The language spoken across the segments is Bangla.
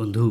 বন্ধু,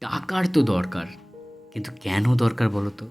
টাকার তো দরকার, কিন্তু কেন দরকার বলো তো?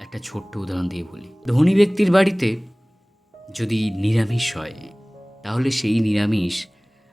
একটা ছোট্ট উদাহরণ দিয়ে বলি। ধনী ব্যক্তির বাড়িতে যদি নিরামিষ হয়, তাহলে সেই নিরামিষ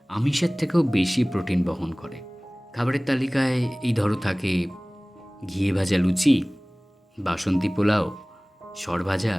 আমিষের থেকেও বেশি প্রোটিন বহন করে। খাবারের তালিকায় এই ধরো থাকে ঘিয়ে ভাজা লুচি, বাসন্তী পোলাও, সর ভাজা,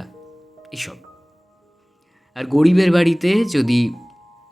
এসব। আর গরিবের বাড়িতে যদি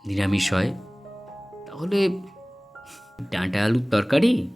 নিরামিষ হয়, তাহলে ডাঁটা আলুর তরকারি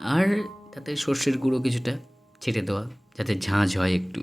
আর তাতে সর্ষের গুঁড়ো কিছুটা ছেটে দেওয়া, যাতে ঝাঁঝ হয় একটু।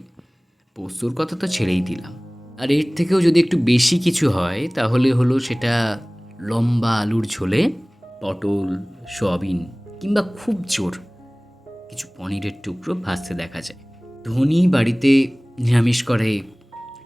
পোস্তর কথা তো ছেড়েই দিলাম। আর এর থেকেও যদি একটু বেশি কিছু হয়, তাহলে হলো সেটা লম্বা আলুর ঝোলে পটল, সয়াবিন কিংবা খুব জোর কিছু পনিরের টুকরো ভাজতে দেখা যায়। ধনী বাড়িতে নিরামিষ করে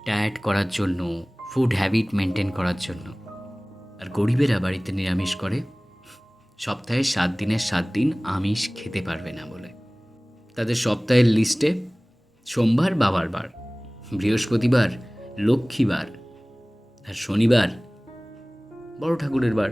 ডায়েট করার জন্য ফুড হ্যাবিট মেনটেন করার জন্য। আর গরিবেরা বাড়িতে নিরামিষ করে সপ্তাহে সাত দিনের সাত দিন আমিষ খেতে পারবে না বলে। তাদের সপ্তাহের লিস্টে সোমবার, বাবার বার, বৃহস্পতিবার, লক্ষ্মীবার আর শনিবার বড় ঠাকুরের বার।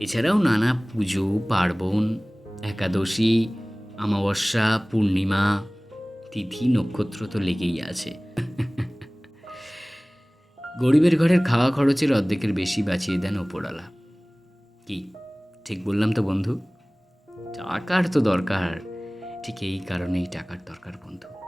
এছাড়াও নানা পুজো, পার্বণ, একাদশী, অমাবস্যা, পূর্ণিমা, তিথি, নক্ষত্র তো লেগেই আছে। গরিবের ঘরের খাওয়া খরচের অর্ধেকের বেশি বাঁচিয়ে দেন ওপরওয়ালা। কি? ঠিক বললাম তো বন্ধু। টাকার তো দরকার। ঠিক এই কারণেই টাকার দরকার বন্ধু।